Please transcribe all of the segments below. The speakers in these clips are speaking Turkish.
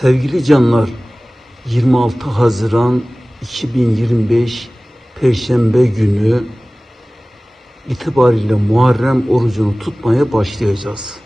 Sevgili canlar, 26 Haziran 2025 Perşembe günü itibariyle Muharrem orucunu tutmaya başlayacağız.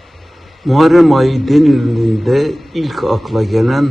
Muharrem ayı denildiğinde ilk akla gelen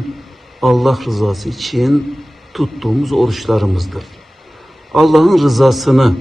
Allah rızası için tuttuğumuz oruçlarımızdır. Allah'ın rızasını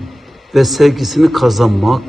ve sevgisini kazanmak,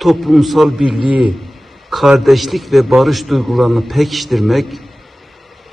toplumsal birliği, kardeşlik ve barış duygularını pekiştirmek,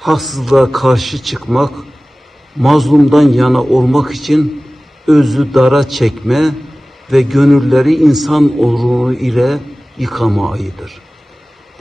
haksızlığa karşı çıkmak, mazlumdan yana olmak için özü dara çekme ve gönülleri insan onuru ile yıkama ayıdır.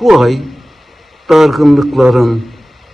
Bu ay dargınlıkların,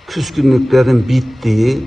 küskünlüklerin bittiği,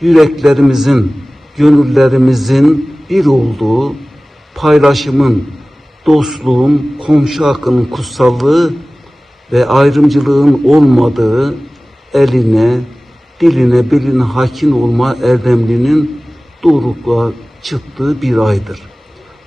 yüreklerimizin, gönüllerimizin bir olduğu, paylaşımın, dostluğun, komşu hakkının kutsallığı ve ayrımcılığın olmadığı, eline, diline, beline hakim olma erdemlinin doğrulukla çıktığı bir aydır.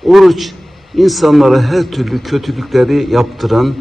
Oruç, insanlara her türlü kötülükleri yaptıran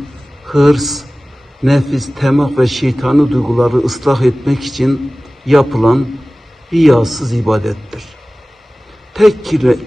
hırs, nefis, temah ve şeytani duyguları ıslah etmek için yapılan riyasız ibadettir. Tek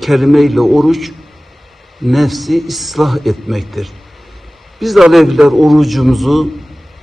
kelimeyle oruç, nefsi ıslah etmektir. Biz Aleviler orucumuzu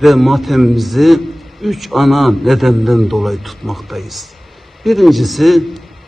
ve matemimizi üç ana nedenden dolayı tutmaktayız. Birincisi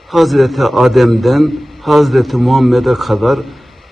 Hazreti Adem'den Hazreti Muhammed'e kadar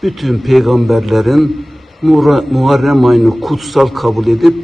bütün peygamberlerin Muharrem- ayını kutsal kabul edip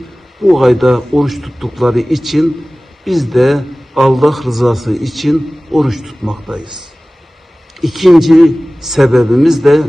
bu ayda oruç tuttukları için biz de Allah rızası için oruç tutmaktayız. İkinci sebebimiz de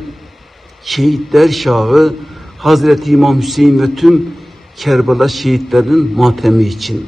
şehitler şahı Hazreti İmam Hüseyin ve tüm Kerbela şehitlerinin matemi için.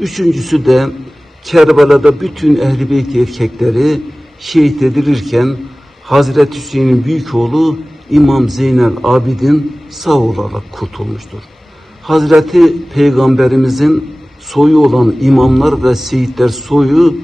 Üçüncüsü de Kerbela'da bütün Ehl-i Beyt erkekleri şehit edilirken Hazreti Hüseyin'in büyük oğlu İmam Zeynel Abidin sağ olarak kurtulmuştur. Hazreti Peygamberimizin soyu olan imamlar ve seyitler soyu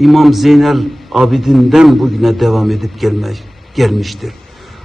İmam Zeynel Abidin'den bugüne devam edip gelme, gelmiştir.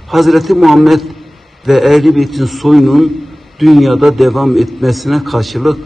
Hazreti Muhammed ve Ehl-i Beyt'in soyunun dünyada devam etmesine karşılık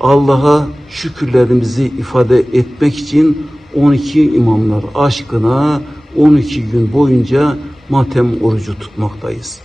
Allah'a şükürlerimizi ifade etmek için 12 imamlar aşkına 12 gün boyunca matem orucu tutmaktayız.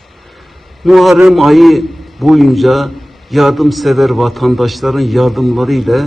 Muharrem ayı boyunca yardımsever vatandaşların yardımları ile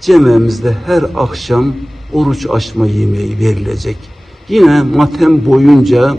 cememizde her akşam oruç açma yemeği verilecek. Yine matem boyunca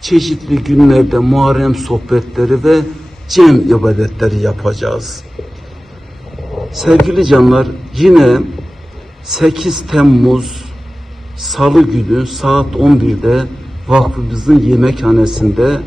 çeşitli günlerde Muharrem sohbetleri ve cem ibadetleri yapacağız. Sevgili canlar yine 8 Temmuz Salı günü saat 11'de vakfımızın yemekhanesinde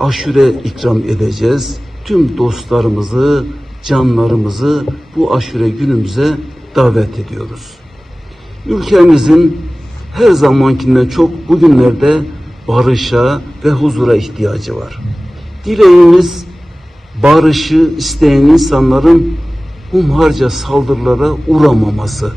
aşure ikram edeceğiz. Tüm dostlarımızı, canlarımızı bu aşure günümüze davet ediyoruz. Ülkemizin her zamankinden çok bugünlerde barışa ve huzura ihtiyacı var. Dileğimiz barışı isteyen insanların humharca saldırılara uğramaması.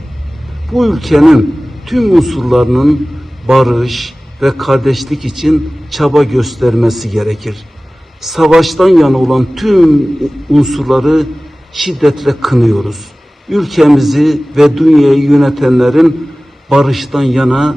Bu ülkenin tüm unsurlarının barış ve kardeşlik için çaba göstermesi gerekir. Savaştan yana olan tüm unsurları şiddetle kınıyoruz. Ülkemizi ve dünyayı yönetenlerin barıştan yana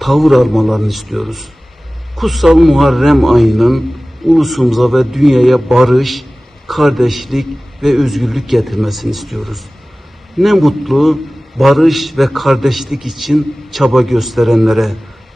tavır almalarını istiyoruz. Kutsal Muharrem ayının ulusumuza ve dünyaya barış, kardeşlik ve özgürlük getirmesini istiyoruz. Ne mutlu barış ve kardeşlik için çaba gösterenlere,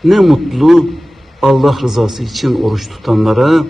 ne mutlu Allah rızası için oruç tutanlara,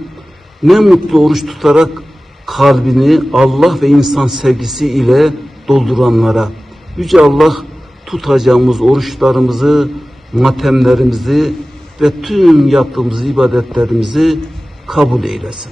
ne mutlu oruç tutarak kalbini Allah ve insan sevgisi ile dolduranlara. Yüce Allah tutacağımız oruçlarımızı, matemlerimizi ve tüm yaptığımız ibadetlerimizi kabul eylesin.